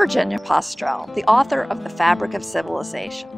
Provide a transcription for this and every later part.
Virginia Postrel, the author of The Fabric of Civilization.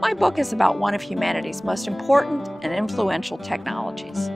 My book is about one of humanity's most important and influential technologies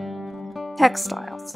textiles.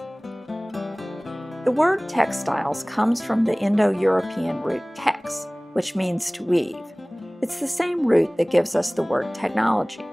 The word textiles comes from the Indo European root tex, which means to weave. It's the same root that gives us the word technology.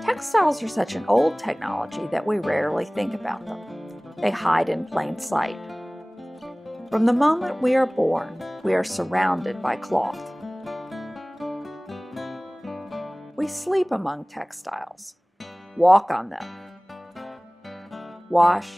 Textiles are such an old technology that we rarely think about them. They hide in plain sight. From the moment we are born, we are surrounded by cloth. We sleep among textiles, walk on them, wash,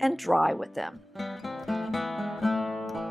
and dry with them.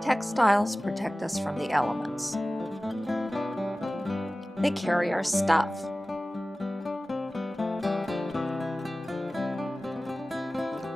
Textiles protect us from the elements. They carry our stuff.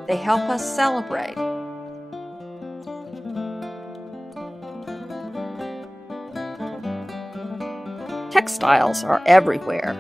They help us celebrate. Textiles are everywhere.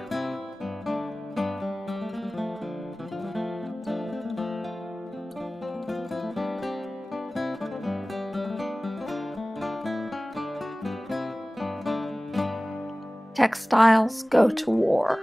Textiles go to war.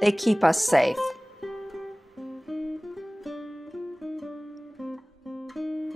They keep us safe.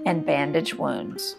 And bandage wounds.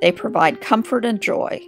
They provide comfort and joy.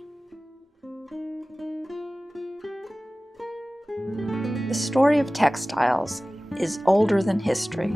The story of textiles is older than history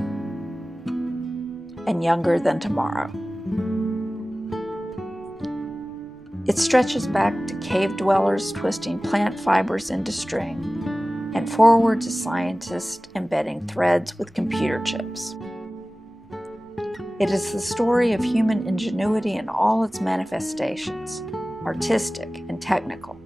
and younger than tomorrow. It stretches back to cave dwellers twisting plant fibers into string, and forward to scientists embedding threads with computer chips. It is the story of human ingenuity in all its manifestations artistic and technical,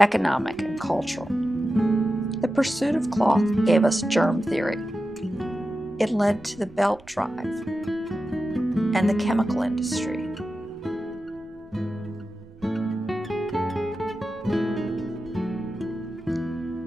economic and cultural. The pursuit of cloth gave us germ theory. It led to the belt drive and the chemical industry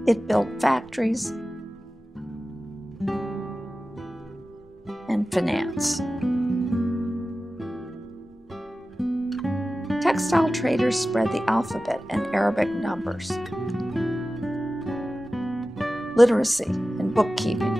It built factories and finance. Textile traders spread the alphabet and Arabic numbers, literacy, and bookkeeping.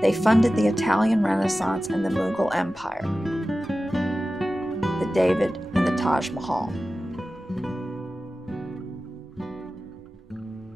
They funded the Italian Renaissance and the Mughal Empire, the David and the Taj Mahal.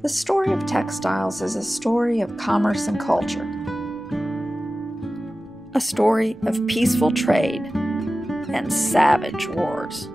The story of textiles is a story of commerce and culture, a story of peaceful trade and savage wars.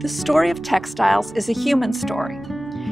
The story of textiles is a human story.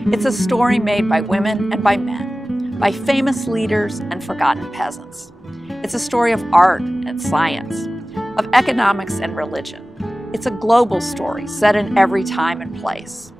It's a story made by women and by men, by famous leaders and forgotten peasants. It's a story of art and science, of economics and religion. It's a global story set in every time and place.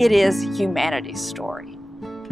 It is humanity's story.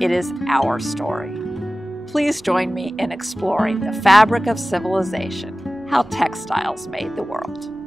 It is our story. Please join me in exploring the fabric of civilization, how textiles made the world.